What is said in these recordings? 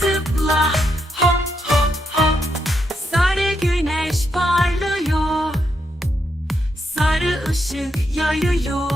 zıpla. Hop hop hop Sarı güneş parlıyor. Sarı ışık yayıyor.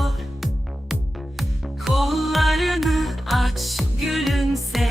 Kollarını aç gülümse.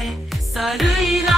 Sarıyla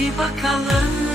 hadi bakalım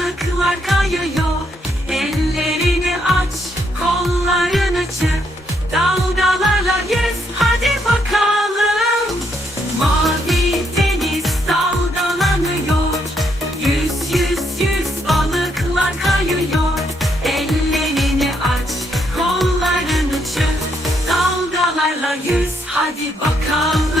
Hadi bakalım.